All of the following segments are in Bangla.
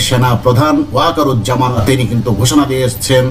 সেনা প্রধান ওয়াকারুজ্জামান তিনি কিন্তু ঘোষণা দিয়ে এসেছেন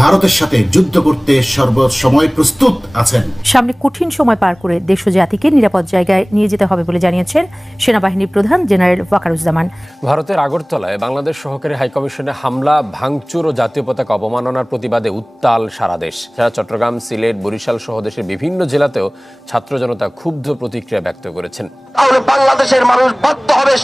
ভারতের সাথে যুদ্ধ করতে সর্বসময় প্রস্তুত আছেন। সামনে কঠিন সময় পার করে দেশ জাতিকে নিরাপদ জায়গায় নিয়ে যেতে হবে বলে জানিয়েছেন সেনাবাহিনীর প্রধান জেনারেল ওয়াকারুজ্জামান। ভারতের আগরতলায় বাংলাদেশ সহকারী হাইকমিশনে হামলা ভাঙচুর ও জাতীয় পতাকা অবমাননার প্রতিবাদে উত্তাল সারা দেশ। ছাড়া চট্টগ্রাম সিলেট বরিশাল সহ দেশের বিভিন্ন জেলাতেও ছাত্র জনতা ক্ষুব্ধ প্রতিক্রিয়া ব্যক্ত করেছেন। তাহলে বাংলাদেশের মানুষ বাধ্য হবে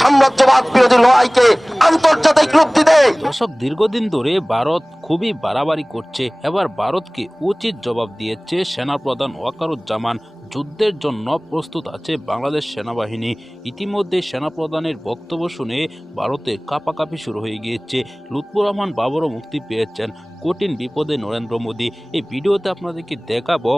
সাম্রাজ্যবাদ বিরোধী লড়াইকে আন্তর্জাতিক রূপ দিতে। দর্শক দীর্ঘদিন ধরে ভারত খুবই বাড়াবাড়ি করছে। এবার ভারতকে উচিত জবাব দিয়েছে সেনাপ্রধান ওয়াকারুজ্জামান। যুদ্ধের জন্য প্রস্তুত আছে বাংলাদেশ সেনাবাহিনী। ইতিমধ্যে সেনাপ্রধানের বক্তব্য শুনে ভারতে কাপাকাপি শুরু হয়ে গিয়েছে। লুৎফুর রহমান বাবরও মুক্তি পেয়েছেন। কঠিন বিপদে নরেন্দ্র মোদী। এই ভিডিওতে আপনাদেরকে দেখাবো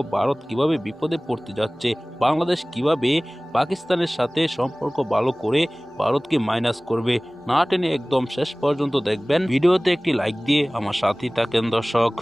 ভারত কীভাবে বিপদে পড়তে যাচ্ছে, বাংলাদেশ কীভাবে পাকিস্তানের সাথে সম্পর্ক ভালো করে ভারতকে মাইনাস করবে। না টেনে একদম শেষ পর্যন্ত দেখবেন। ভিডিওতে একটি লাইক দিয়ে আমার সাথী থাকেন দর্শক।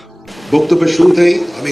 বক্তব্যের শুরুতেই আমি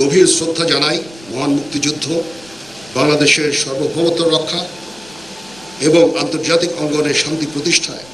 গভীর শ্রদ্ধা জানাই মহান মুক্তিযুদ্ধ, বাংলাদেশের সার্বভৌমত্ব রক্ষা এবং আন্তর্জাতিক অঙ্গনে শান্তি প্রতিষ্ঠায়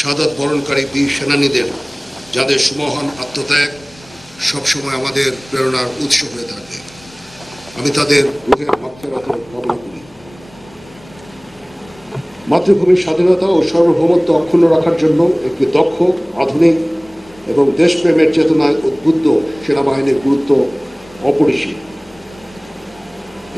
সাদাত বরণকারী বীর সেনানীদের, যাদের সুমহান আত্মত্যাগ সবসময় আমাদের প্রেরণার উৎস হয়ে থাকে। আমি তাদের করি। মাতৃভূমির স্বাধীনতা ও সার্বভৌমত্ব অক্ষুণ্ণ রাখার জন্য একটি দক্ষ, আধুনিক এবং দেশপ্রেমের চেতনায় উদ্বুদ্ধ সেনাবাহিনীর গুরুত্ব অপরিসীম।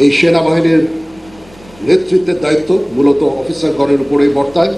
এই সেনাবাহিনীর নেতৃত্বের দায়িত্ব মূলত অফিসারগণের উপরেই বর্তায়।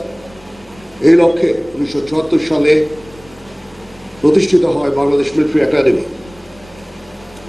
এই লক্ষ্যে উনিশশো চুয়াত্তর সালে প্রতিষ্ঠিত হয় বাংলাদেশ মিলিটারি একাডেমি।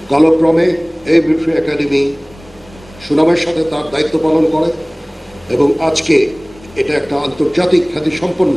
কালক্রমে এই মিলিটারি একাডেমি সুনামের সাথে তার দায়িত্ব পালন করে এবং আজকে এটা একটা আন্তর্জাতিক খ্যাতিসম্পন্ন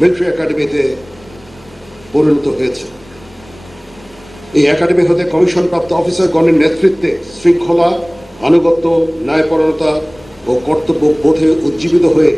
মিলিটারি একাডেমিতে পরিণত হয়েছে। এই একাডেমি হতে কমিশনপ্রাপ্ত অফিসারগণের নেতৃত্বে শৃঙ্খলা, আনুগত্য, ন্যায়পরণতা ও কর্তব্য বোধে উজ্জীবিত হয়ে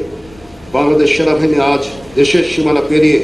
বাংলাদেশ সেনাবাহিনী আজ দেশের সীমানা পেরিয়ে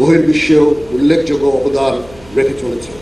বহির্বিশ্বেও উল্লেখযোগ্য অবদান রেখে চলেছে।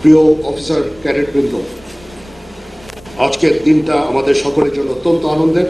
প্রিয় অফিসার ক্যাডেটবৃন্দ, আজকের দিনটা আমাদের সকলের জন্য অত্যন্ত আনন্দের,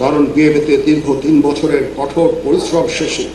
কারণ বিএবিতে দীর্ঘ তিন বছরের কঠোর পরিশ্রম শেষে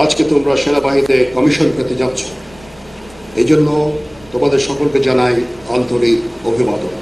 আজকে তোমরা সেনাবাহিনীতে কমিশন পেতে যাচ্ছ। এই জন্য তোমাদের সকলকে জানাই আন্তরিক অভিবাদন।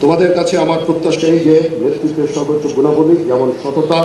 তোমাদের কাছে আমার প্রত্যাশা এই যে নেতৃত্বের সর্বোচ্চ গুণাবলী যেমন সততা,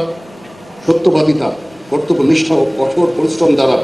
সত্যবাদিতা, কর্তব্যনিষ্ঠা ও কঠোর পরিশ্রম দ্বারা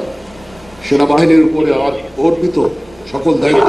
সেনাবাহিনীর উপরে আর অর্পিত সকল দায়িত্ব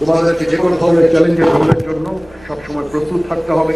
তোমাদেরকে যে কোনো ধরনের চ্যালেঞ্জের জন্য সবসময় প্রস্তুত থাকতে হবে।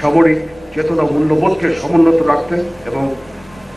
সামরিক চেতনা মূল্যবোধকে সমুন্নত রাখতে এবং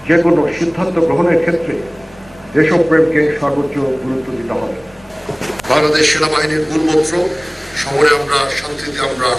যে কোনো সিদ্ধান্ত গ্রহণের ক্ষেত্রে দেশপ্রেমকে সর্বোচ্চ গুরুত্ব দিতে হবে। বাংলাদেশ সেনাবাহিনীর মূল মন্ত্র আমরা, শান্তিতে আমরা,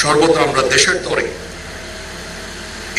সর্বদা আমরা দেশের তরে।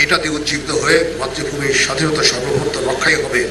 এটা দিয়ে উজ্জীবিত হয়ে মাতৃভূমির স্বাধীনতা সার্বভৌমত্ব রক্ষাই হবে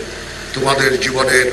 তোমাদের জীবনের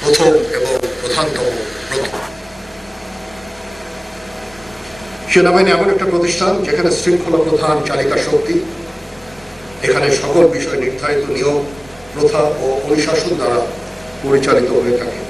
প্রথম এবং প্রধানতম ব্রত সেনাবাহিনী এমন একটা প্রতিষ্ঠান যেখানে শৃঙ্খলা প্রধান চালিকা শক্তি, এখানে সকল বিষয় নির্ধারিত নিয়ম, প্রথা ও অনুশাসন দ্বারা পরিচালিত হয়ে থাকে।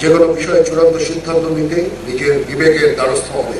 যে কোনো বিষয়ে চূড়ান্ত সিদ্ধান্ত নিতে নিজের বিবেকের দ্বারস্থ হবে।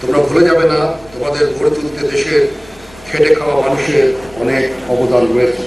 তোমরা ভুলে যাবে না, তোমাদের গড়ে তুলতে দেশের খেটে খাওয়া মানুষের অনেক অবদান রয়েছে।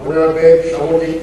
মনে রাখবে সামাজিক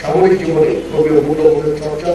সামরিক জীবনে ধর্মীয় মূল্যবোধের চর্চা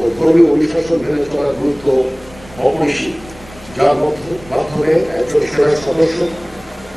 ও ধর্মীয় অনুশাসন মেনে চলার গুরুত্ব যার মাধ্যমে একজন সদস্য,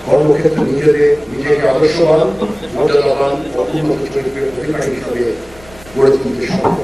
কর্মক্ষেত্রে নিজেদের নিজেকে আদর্শবান, মর্যাদাবান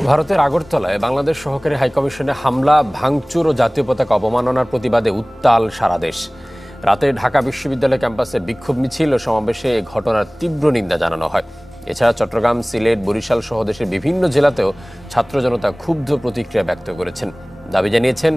ভারতের আগরতলায় বাংলাদেশ সহকারী হাইকমিশনে হামলা, ভাঙচুর ও জাতীয় পতাকা অবমাননার প্রতিবাদে উত্তাল সারা দেশ। রাতে ঢাকা বিশ্ববিদ্যালয় ক্যাম্পাসে বিক্ষোভ মিছিল ও সমাবেশে এ ঘটনার তীব্র নিন্দা জানানো হয়। এছাড়া চট্টগ্রাম, সিলেট, বরিশাল সহ দেশের বিভিন্ন জেলাতেও ছাত্র জনতা ক্ষুব্ধ প্রতিক্রিয়া ব্যক্ত করেছেন। দাবি জানিয়েছেন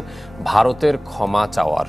ভারতের ক্ষমা চাওয়ার।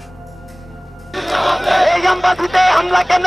এই এম্বাসিতে হামলা কেন?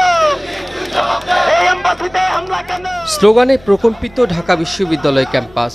এই এম্বাসিতে হামলা কেন? স্লোগানে প্রকম্পিত ঢাকা বিশ্ববিদ্যালয় ক্যাম্পাস।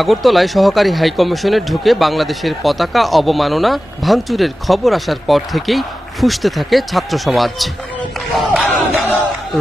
আগরতলায় সহকারী হাইকমিশনে ঢুকে বাংলাদেশের পতাকা অবমাননা ভাঙচুরের খবর আসার পর থেকেই ফুসতে থাকে ছাত্র সমাজ।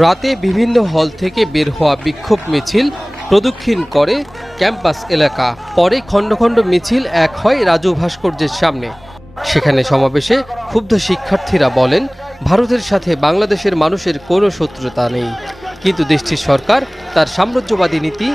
রাতে বিভিন্ন হল থেকে বের হওয়া বিক্ষোভ মিছিল প্রদক্ষিণ করে ক্যাম্পাস এলাকা। পরে খণ্ড খণ্ড মিছিল এক হয় রাজু ভাস্কর্যের সামনে। সেখানে সমাবেশে ক্ষুব্ধ শিক্ষার্থীরা বলেন, ভারতের সাথে বাংলাদেশের মানুষের কোনো শত্রুতা নেই। কিন্তু দেশটির সরকার তার সাম্রাজ্যবাদী নীতি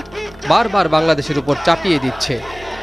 বারবার বাংলাদেশের উপর চাপিয়ে দিচ্ছে।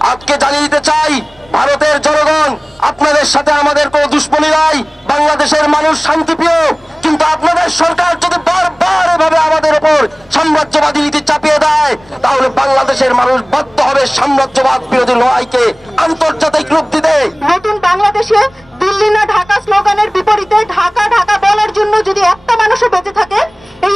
আজকে জানিয়ে দিতে চাই, ভারতের জনগণ, আপনাদের সাথে আমাদের কোনো দুশ্মনী নাই। বাংলাদেশের মানুষ শান্তিপ্রিয়। কিন্তু আপনাদের সরকার যদি বারবার এভাবে আমাদের উপর সাম্রাজ্যবাদী নীতি চাপিয়ে দেয়, তাহলে বাংলাদেশের মানুষ বাধ্য হবে সাম্রাজ্যবাদ বিরোধী লড়াইকে আন্তর্জাতিক রূপ দিতে নতুন বাংলাদেশে দিল্লি না ঢাকা স্লোগানের বিপরীতে ঢাকা ঢাকা বলার জন্য যদি একটা মানুষও বেঁচে থাকে, এই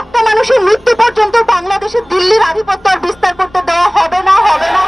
একটা মানুষের মৃত্যু পর্যন্ত বাংলাদেশে দিল্লির আধিপত্য আর বিস্তার করতে দেওয়া হবে না হবে না।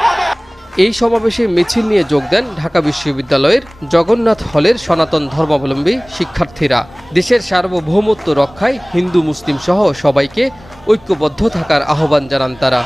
এই সমাবেশে মিছিল নিয়ে যোগ দেন ঢাকা বিশ্ববিদ্যালয়ের জগন্নাথ হলের সনাতন ধর্মাবলম্বী শিক্ষার্থীরা। দেশের সার্বভৌমত্ব রক্ষায় হিন্দু, মুসলিম সহ সবাইকে ঐক্যবদ্ধ থাকার আহ্বান জানান তারা।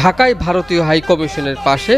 ঢাকায় ভারতীয় হাইকমিশনের পাশে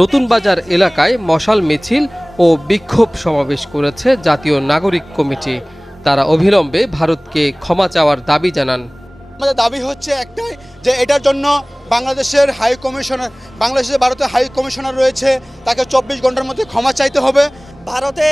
নতুন বাজার এলাকায় মশাল মিছিল ও বিক্ষোভ সমাবেশ করেছে জাতীয় নাগরিক কমিটি। তারা অবিলম্বে ভারতকে ক্ষমা চাওয়ার দাবি জানান। আমাদের দাবি হচ্ছে একটাই যে এটার জন্য বাংলাদেশের হাই কমিশনার বাংলাদেশের ভারতের হাই কমিশনার রয়েছে তাকে চব্বিশ ঘণ্টার মধ্যে ক্ষমা চাইতে হবে। ভারতে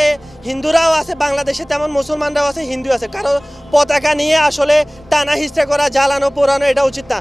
হিন্দুরাও আছে বাংলাদেশে তেমন মুসলমানরাও আছে হিন্দু আছে। কারও পতাকা নিয়ে আসলে টানা হিস্ট্রা করা জ্বালানো পোড়ানো এটা উচিত না।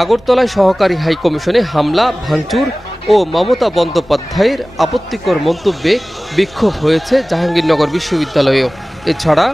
আগরতলায় সহকারী হাইকমিশনে হামলা ভাঙচুর ও মমতা বন্দ্যোপাধ্যায়ের আপত্তিকর মন্তব্যে বিক্ষোভ হয়েছে জাহাঙ্গীরনগর বিশ্ববিদ্যালয়েও। এছাড়া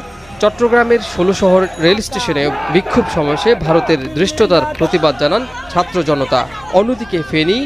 চট্টগ্রামের ষোলো শহর রেল স্টেশনে বিক্ষোভ সমাবেশে ভারতের দৃষ্টতার প্রতিবাদ জানান ছাত্র জনতা। অন্যদিকে ফেনী।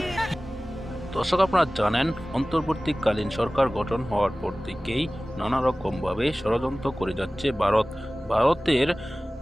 দর্শক আপনারা জানেন, অন্তর্বর্তীকালীন সরকার গঠন হওয়ার পর থেকেই নানা রকমভাবে ষড়যন্ত্র করে যাচ্ছে ভারত। ভারতের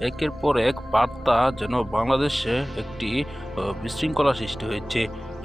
একের পর এক বার্তা যেন বাংলাদেশে একটি বিশৃঙ্খলা সৃষ্টি হয়েছে।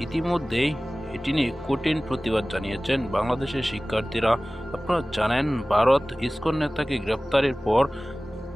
ইতিমধ্যেই এটি নিয়ে কঠিন প্রতিবাদ জানিয়েছেন বাংলাদেশের শিক্ষার্থীরা। আপনারা জানেন, ভারত ইসকন নেতাকে গ্রেপ্তারের পর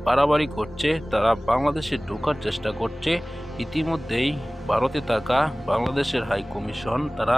বাড়াবাড়ি করছে, তারা বাংলাদেশে ঢোকার চেষ্টা করছে। ইতিমধ্যেই ভারতে থাকা বাংলাদেশের হাই কমিশন তারা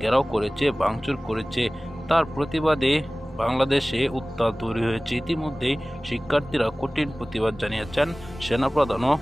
ঘেরাও করেছে, ভাঙচুর করেছে। তার প্রতিবাদে বাংলাদেশে উত্তাল তৈরি হয়েছে। ইতিমধ্যেই শিক্ষার্থীরা কঠিন প্রতিবাদ জানিয়েছেন সেনাপ্রধানও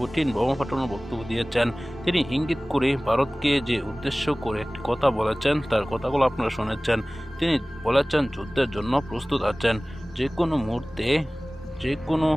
কঠিন বোমা ফাটানোর বক্তব্য দিয়েছেন। তিনি ইঙ্গিত করে ভারতকে যে উদ্দেশ্য করে একটি কথা বলেছেন, তার কথাগুলো আপনারা শুনেছেন। তিনি বলেছেন, যুদ্ধের জন্য প্রস্তুত আছেন। যে কোনো মুহূর্তে যে কোনো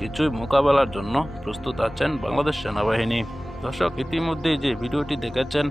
কিছুই মোকাবেলার জন্য প্রস্তুত আছেন বাংলাদেশ সেনাবাহিনী। দর্শক, ইতিমধ্যে যে ভিডিওটি দেখেছেন,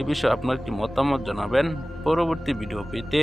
এ বিষয়ে আপনার কি মতামত জানাবেন? পরবর্তী ভিডিও পেতে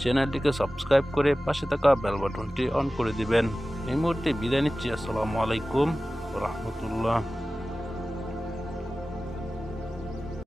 চ্যানেলটিকে সাবস্ক্রাইব করে পাশে থাকা বেল বাটনটি অন করে দিবেন। এই মুহূর্তে বিদায় নিচ্ছি। আসসালামু আলাইকুম। ورحمة الله.